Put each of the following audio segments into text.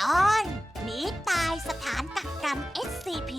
ตอนหนีตายสถานกักกัน SCP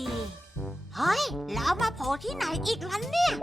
เฮ้ย แล้วมาโผล่ที่ไหนอีกล่ะเนี่ย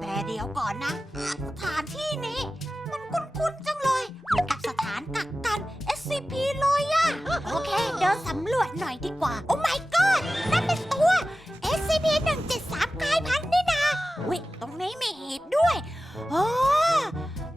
แต่เดี๋ยวก่อนนะ สถานที่นี้ มันคุ้นๆจังเลยเหมือนกับสถานกักกัน SCP เลยอะโอเค เดินสำรวจหน่อยดีกว่า โอ้ my god นั่นเป็นตัว SCP 173กลายพันธุ์นี่นะวิตรงนี้มีหีบด้วยโอ้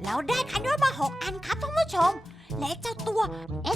เราได้คันด้วยมา6อันครับท่านผู้ชม และเจ้าตัว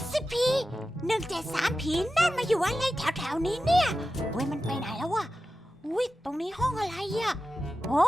SCP 173 ผีนั่นมาอยู่อะไรแถวๆนี้เนี่ยเว้ยมันไปไหนแล้ววะอุ้ยตรงนี้ห้องอะไรอะโอ้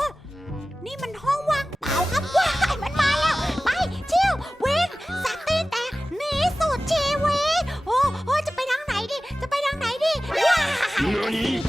นี่มันห้องว่างเปล่าครับว้ายมันมาแล้ว ไปเชี่ยวเวงสักตีนแตกหนีสุดชีวิตโอ้โอ้จะไปทางไหนดิจะไปทางไหนดิว้าย何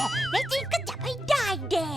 ด็ดๆๆแน่จริงก็จับให้ได้เด้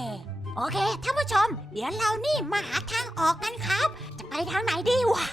โอเคท่านผู้ชม เดี๋ยวเรานี่มาหาทางออกกันครับ จะไปทางไหนดีวะ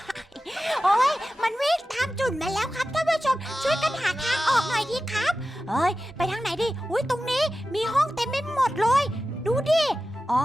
โอ้ยมันวิ่งตามจุดมาแล้วครับท่านผู้ชม ช่วยกันหาทางออกหน่อยดีครับเอ้ยไปทางไหนดี อุ้ยตรงนี้มีห้องเต็มไปหมดเลย ดูดิ อ๋อ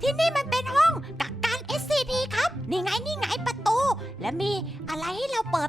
ที่นี่มันเป็นห้องกักกัน SCP ครับ นี่ไงนี่ไงประตู และมีอะไรให้เราเปิด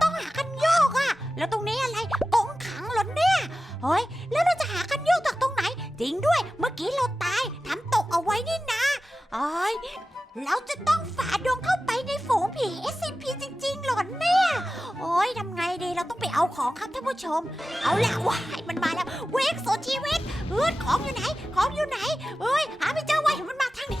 เราต้อาของครับท่านผู้ชม เอาละว้ายมันมาแล้ว เวกโซชีวิตเฮ้ยของอยู่ไหน ของอยู่ไหนเอ้ยหาไม่เจอวะเห็นมันมาทางนี้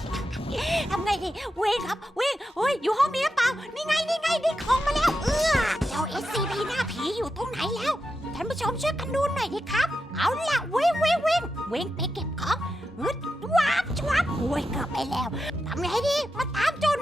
ทำไงดี เวงครับ เวงเฮ้ยอยู่ห้องนี้หรือเปล่า นี่ไงนี่ไงได้ของมาแล้ว เออเจ้า SCP หน้าผีอยู่ตรงไหนแล้ว ท่านผู้ชมช่วยกันดูหน่อยดิครับ เอาละเวงเวงเวงเวงไปเก็บของฮึดวับชวับโอ้ยเกือบไปแล้วทำไงดีมาตามโจนม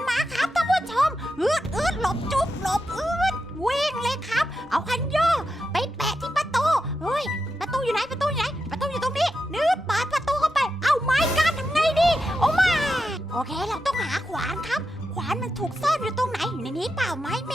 าครั ถูกซ่อนอยู่ตรงไหนในนี้เปล่าไหมเม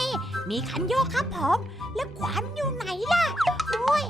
มีคันโยกครับผม แล้วขวานอยู่ไหนล่ะโอ้ย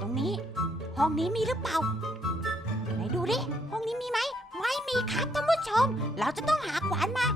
ตรงนี้ ห้องนี้มีหรือเปล่าไหนดูดิห้องนี้มีไหมไม่มีครับท่านผู้ชม เราจะต้องหาขวานมา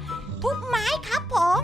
ทุบไม้ครับผม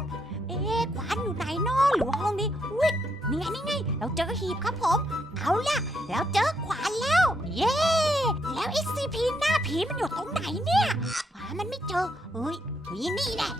เอ๊ะขวานอยู่ไหนนอหรือห้องนี้อุ้ยนี่ไงนี่ไง เราเจอหีบครับผม เอาล่ะเราเจอขวานแล้ว เย้แล้ว SCP หน้าผีมันอยู่ตรงไหนเนี่ยหามันไม่เจอเฮ้ยนี่นี่แน่นี่แ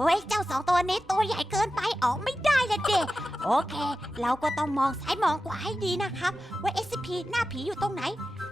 ฮ้ยเจ้าสองตัวนี้ตัวใหญ่เกินไปออกไม่ได้ละเด็กโอเค เราก็ต้องมองซ้ายมองขวาให้ดีนะครับ ว่า SCP หน้าผีอยู่ตรงไหน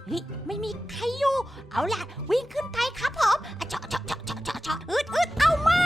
เฮ้ยไม่มีใครอยู่ เอาล่ะ วิ่งขึ้นไปครับผมอะเจาะเจาะเจาะเจาะเจาะเจาะอึดอึดเอาไม่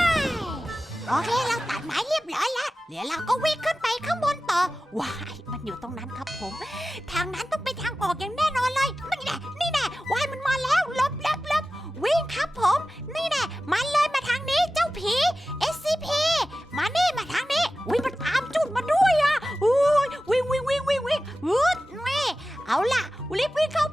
โอเค เราตัดไม้เรียบร้อยแล้วเดี๋ยวเราก็วิ่งขึ้นไปข้างบนต่อว้า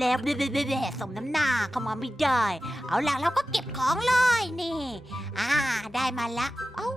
แล้วเด็ดๆๆสมน้ำหน้าเข้ามาไม่ได้ เอาล่ะเราก็เก็บของเลยนี่ อ่า ได้มาละ เอ้า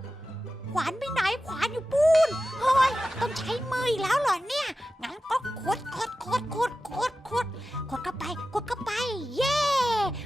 ขวานไปไหน ขวานอยู่ปูนเฮ้ยต้องใช้มืออีกแล้วเหรอเนี่ย งั้นก็ขดขดขดขดขดขดขดเข้าไปขดเข้าไป เย้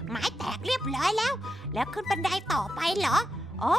ไม้แตกเรียบร้อยแล้ว แล้วขึ้นบันไดต่อไปเหรออ๋อ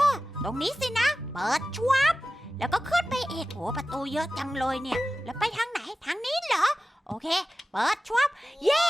ตรงนี้สินะ เปิดชวบแล้วก็ขึ้นไปเอกโหประตูเยอะจังเลยเนี่ย แล้วไปทางไหน ทางนี้เหรอ โอเค เปิดชวบเย้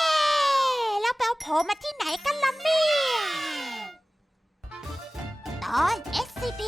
แล้วแปลโผล่มาที่ไหนกันล่ะเนี่ย ตอน SCP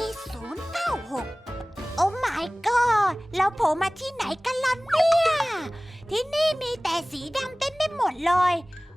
096โอ้ my god เราโผล่มาที่ไหนกันล่ะเนี่ย ที่นี่มีแต่สีดำเต็มไปหมดเลย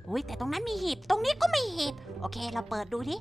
อุ้ยแต่ตรงนั้นมีหีบ ตรงนี้ก็มีหีบ โอเค เราเปิดดูดิ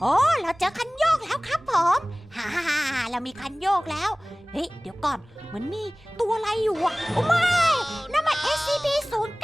โอ้เราเจอคันโยกแล้วครับผมฮ่าฮ่าฮ่าเรามีคันโยกแล้ว เฮ้ย เดี๋ยวก่อน เหมือนมีตัวอะไรอยู่อะโอ้ไม่นั่นมัน SCP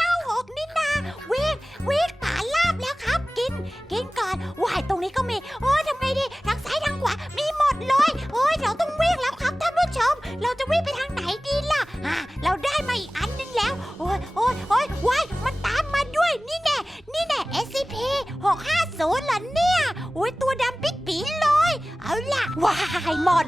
096นี่นาวิ่งวิ่งป่าลาบแล้วครับ กิน กินก่อนวายตรงนี้ก็มี โอ้ยทำไงดี ทางซ้ายทางขวา มีหมดเลย โอ้ยเราต้องวิ่งแล้วครับท่านผู้ชม เราจะวิ่งไปทางไหนดีล่ะอ่าเร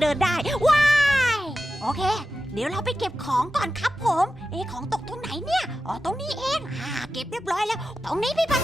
เดินได้ ว้าย โอเค เดี๋ยวเราไปเก็บของก่อนครับผม เอ๊ะของตกตรงไหนเนี่ย อ๋อ ตรงนี้เองอ่าเก็บเรียบร้อยแล้ว ตรงนี้พี่ป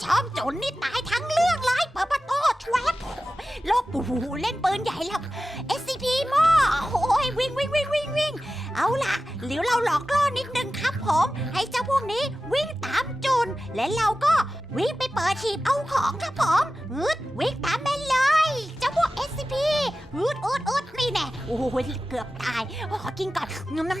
กือบตายโอ้ขอกินก่อนงมน้ำไ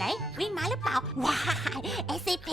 หน วิ่งมาหรือเปล่า ว้าย SCP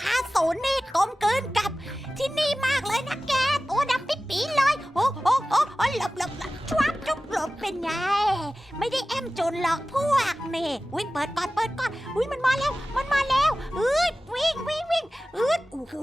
650 นี่กลมกลืนกับ ที่นี่มากเลยนะแก ตัวดำปิดปีเลย โอ้โอ้โอ้โอ้หลบหลบหลบชวับจุกหลบเป็นไง ไม่ได้แอมจนหรอกพวกนี่ วิ่งเปิดก่อนเปิดก่อน อุ้ยมันมาแล้ว มันมาแล้วเอ้ยวิ่งวิ่ง อืดโอ้โห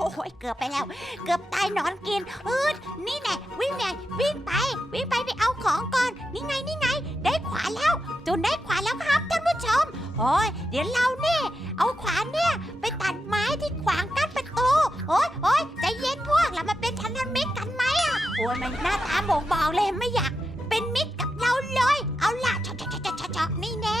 เกือบไปแล้ว เกือบตายหนอนกินอืดนี่แน่วิ่งแน่วิ่งไป วิ่งไปไปเอาของก่อน นี่ไงนี่ไง ได้ขวาแล้วจนได้ขวาแล้วครับท่านผู้ชมโอ้ยเดี๋ยวเราเนี่ยเอาขวานเนี่ยไปตัดไม้ที่ขวางกั้นประตูโอ้ยโอ้ยใจเย็นพวกเรามาเป็นพันธมิตรกันไหมอะโอ้ยมันหน้าตาบ่งบอกเลยไม่อยากเป็นมิตรกับเราเลย เอาละชอชอชอชอชอนี่แน่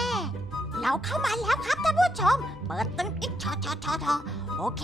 เราเข้ามาแล้วครับท่านผู้ชม เปิดตึ้งอีกชอชอชอชอ โอเค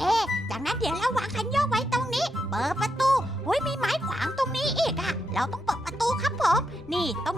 จากนั้นเดี๋ยวเราวางคันโยกไว้ตรงนี้ เปิดประตูโอ้ยมีไม้ขวางตรงนี้อีกอะเราต้องเปิดประตูครับผม นี่ต้อง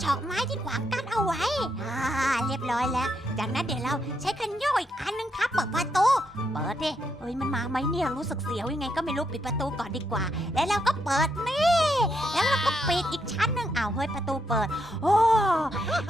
เฉาะไม้ที่ขวางกั้นเอาไว้อ่าเรียบร้อยแล้ว จากนั้นเดี๋ยวเราใช้คันโยกอีกอันนึงครับเปิดประตู เปิดดิเฮ้ยมันมาไหมเนี่ยรู้สึกเสียวยังไงก็ไม่รู้ปิดประตูก่อนดีกว่า แล้วเราก็เปิดนี่ แล้วเราก็ปิดอีกชั้นหนึ่งอ้าวเฮ้ยประตูเปิด โอ้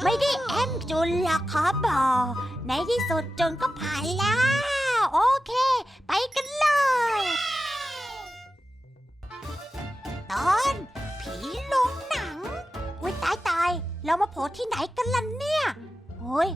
ไม่ได้แอมจุนหรอกครับบอในที่สุดจุนก็ผ่านแล้ว โอเค ไปกันเลย ตอนผีลงหนังอุ้ยตายตายเรามาโผล่ที่ไหนกันล่ะเนี่ยเฮ้ย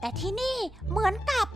แต่ที่นี่เหมือนกับ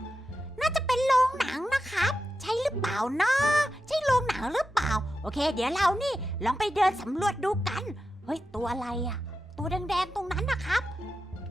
น่าจะเป็นโรงหนังนะครับ ใช่หรือเปล่านะใช่โรงหนังหรือเปล่า โอเค เดี๋ยวเรานี่ลองไปเดินสำรวจดูกัน เฮ้ยตัวอะไรอะตัวแดงๆตรงนั้นนะครับ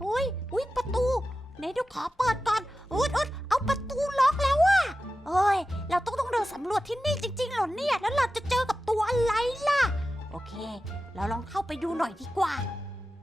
อุ้ยอุ้ยประตูไหนเดี๋ยวขอเปิดก่อนอุดอุดำรวจที่นี่จริงๆเหรอเนี่ย แล้วเราจะเจอกับตัวอะไรล่ะ โอเค เราลองเข้าไปดูหน่อยดีกว่า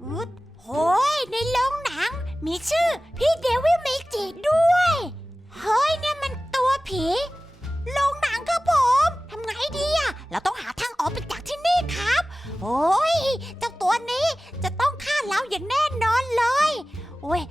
อุดโห้ยในโรงหนัง มีชื่อพี่เดวิลเมจิด้วย เฮ้ยเนี่ยมันตัวผีโรงหนังครับผมทำไงดีอะเราต้องหาทางออกไปจากที่นี่ครับ โอ้ยเจ้าตัวนี้จะต้องฆ่าเราอย่างแน่นอนเลย โอ้ย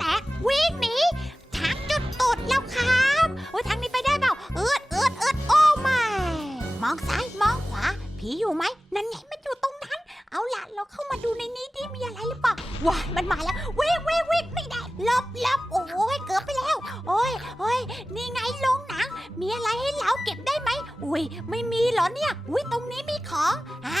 ผีอยู่ไหม นั่นไงมันอยู่ตรงนั้น เอาล่ะเราเข้ามาดูในนี้ดิมีอะไรหรือเปล่า ว้ายมันมาแล้ววิ่งวิ่งวิ่งไม่ได้ลบลบโอ้ยเกือบไปแล้ว โอ้ยโอ้ยนี่ไงโรงหนัง มีอะไรให้เราเก็บได้ไหม อุ้ยไม่มีเหรอเนี่ย อุ้ยตรงนี้มีของ อ่า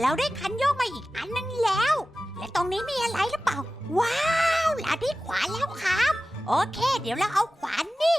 เราได้คันโยกมาอีกอันนึงแล้ว และตรงนี้มีอะไรหรือเปล่า ว้าวเราได้ขวาแล้วครับ โอเค เดี๋ยวเราเอาขวานนี่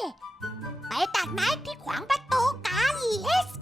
ไปตัดไม้ที่ขวางประตูกัน let's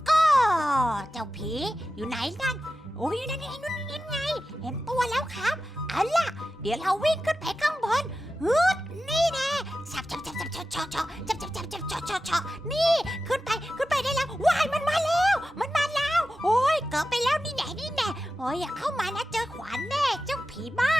เจ้าผีอยู่ไหนนั่นโอ้ยนั่นไงนู่นนี่ไง เห็นตัวแล้วครับเอาล่ะ เดี๋ยวเราวิ่งขึ้นไปข้างบนฮึดนี่แน่ชับชับชับชับชับชับชับชับชับชับชับชับชับชับนี่ขึ้นไปขึ้นไปได้แล้วว้ายมันมาแล้ว มันมาแล้ว โอ้ยเกิดไปแล้วนี่แน่นี่แน่โอ้ยอย่าเข้ามานะเจอขวานแน่เจ้าผีบ้า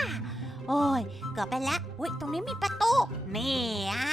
โอ้ยเกิดไปแล้วอุ้ยตรงนี้มีประตู นี่อะ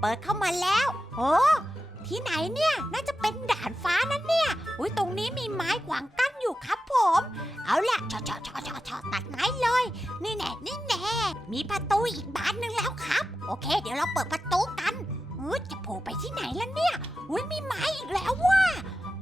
เปิดเข้ามาแล้ว โอ้ที่ไหนเนี่ย น่าจะเป็นด่านฟ้านั่นเนี่ย อุ้ยตรงนี้มีไม้ขวางกั้นอยู่ครับผม เอาล่ะชอชอชอชอชอตัดไม้เลย นี่แน่นี่แน่มีประตูอีกบานหนึ่งแล้วครับ โอเค เดี๋ยวเราเปิดประตูกันเฮ้ยจะโผล่ไปที่ไหนล่ะเนี่ย อุ้ยมีไม้อีกแล้วว่ะ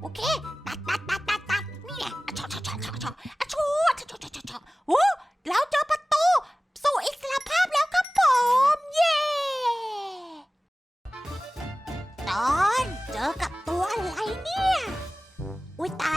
โอเค ตัดตัดตัดตัดตัดนี่แหละอชอชอชอชอชออชูชอชอชอชอชอโอ้เราเจอ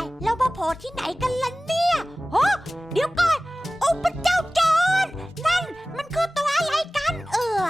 ายแล้มาโผล่ที่ไหนกันล่ะเนี่ยโอ้เดี๋ยวก่อนโอ้พระเจ้าจอนนั่นมันคือตัวอะไรกันเออ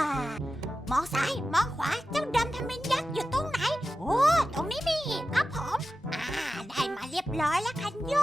มองซ้ายมองขวาเจ้าดำทำเป็นยักษ์อยู่ตรงไหน โอ้ตรงนี้มีหีบครับผมอ่าได้มาเรียบร้อยแล้วคันโย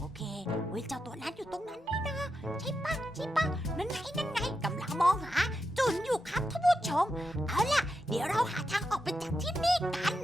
โอเคเว้ยเจ้าตัวนั้นอยู่ตรงนั้นนี่นะใช่ปะใช่ปะนั่นไงนั่นไงกำลังมองหาจุนอยู่ครับท่านผู้ชม เอาล่ะ เดี๋ยวเราหาทางออกไปจากที่นี่กัน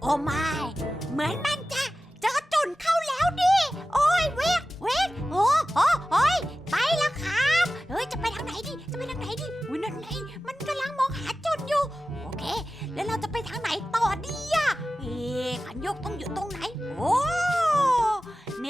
โอ้ไม่เหมือนมัน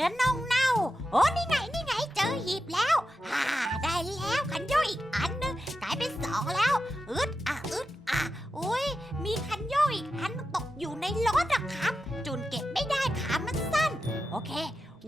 อน่องเน่า โอ้นี่ไงนี่ไงเจอหีบแล้วฮ่าได้แล้วขันโยกอีกอันหนึงกลายเป็นสองแล้วอึดอะอึดอะอุ้ยมีคันโยกอีกอันตกอยู่ในรถอะครับ จุนเก็บไม่ได้ขามันสั้น โอเค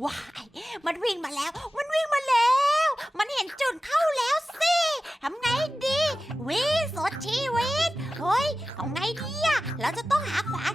วายมันวิ่งมาแล้ว มันวิ่งมาแล้ว มันเห็นจุนเข้าแล้วสิทำไงดี วิ่งสดชีวิตเฮ้ยเอาไงดีอะเราจะต้องหาขวาน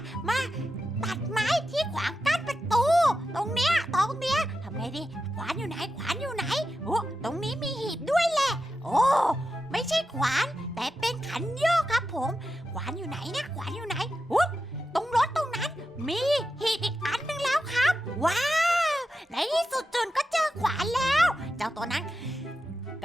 ที่สุดจุนก็เจอขวานแล้ว เจ้าตัวนั้น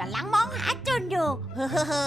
กำลังมองหาจุนอยู่ เฮ้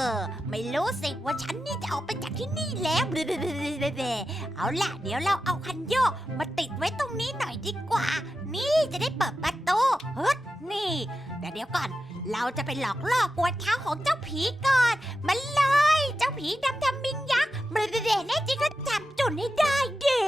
อไม่รู้สิว่าฉันนี่จะออกไปจากที่นี่แล้วเด้ๆเอาล่ะ เดี๋ยวเราเอาคันโยกมาติดไว้ตรงนี้หน่อยดีกว่า นี่จะได้เปิดประตูเฮ้ยนี่ แต่เดี๋ยวก่อน เราจะไปหลอกล่อกวนเท้าของเจ้าผีก่อน มันเลย เจ้าผีดำดำมินยักษ์บรเดแน่จริงก็จับจุนให้ได้เด้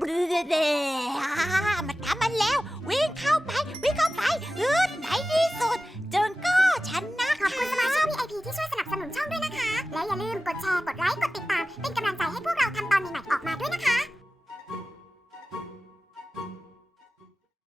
บรเด